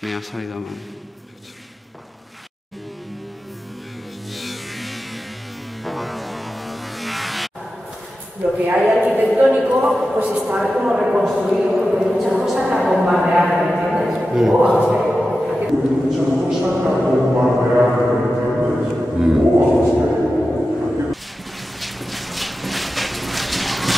Me ha salido mal. Lo que hay arquitectónico, pues está como reconstruido, porque hay muchas cosas bombardeado, ¿me entiendes? O vamos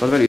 Polveri.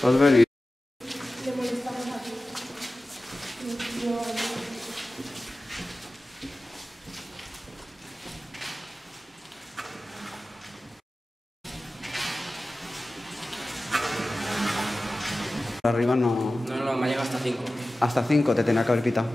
Polveri. Arriba no... No, no, me ha llegado hasta 5. Hasta 5 te tenía que haber pitado.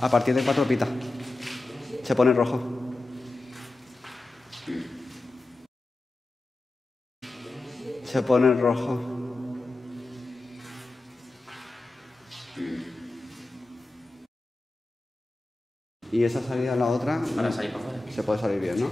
A partir de 4 pita. Se pone rojo. Se pone rojo. Y esa salida a la otra Para salir para afuera. se puede salir bien, ¿no?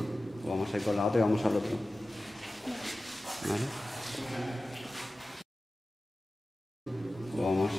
Vamos a ir con la otra y vamos al otro. ¿Vale?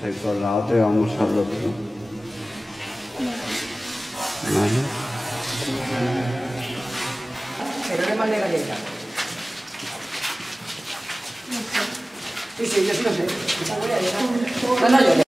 Vamos a ir con la otra y vamos al otro. ¿Vale? Pero de galleta. Sí, sí, yo sí lo sé. No, no, yo.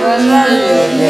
No, no, yo.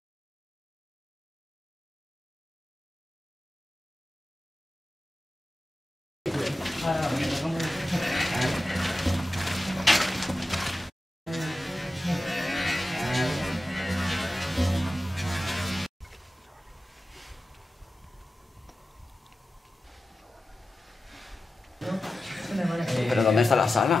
¿Pero dónde está la sala?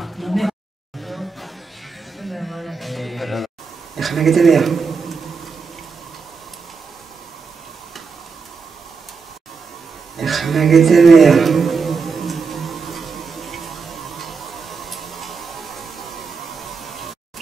Déjame que te vea. Déjame que te vea.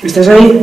¿Estás ahí?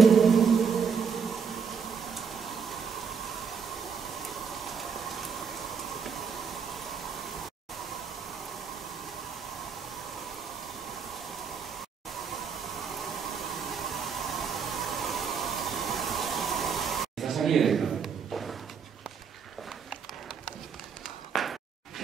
¿Estás aquí dentro?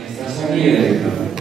¿Estás aquí dentro?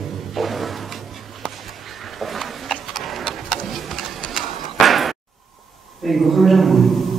Ven, cógeme la mano.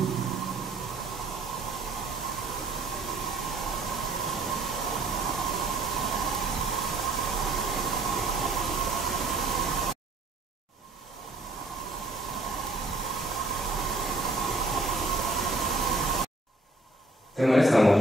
¿Te molestamos?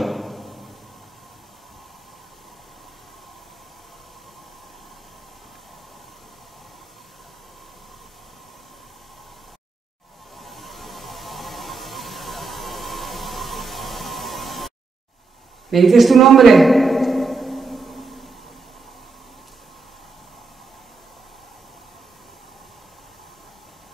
¿Me dices tu nombre?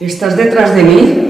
¿Estás detrás de mí?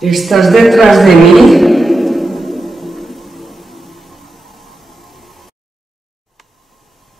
¿Estás detrás de mí?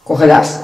Cógelas.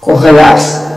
Cógelas.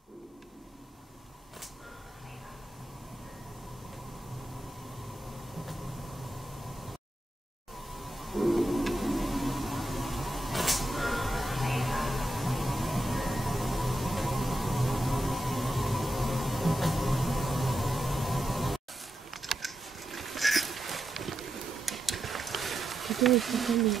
¿Qué te está cambiando?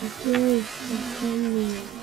¿Qué te está cambiando?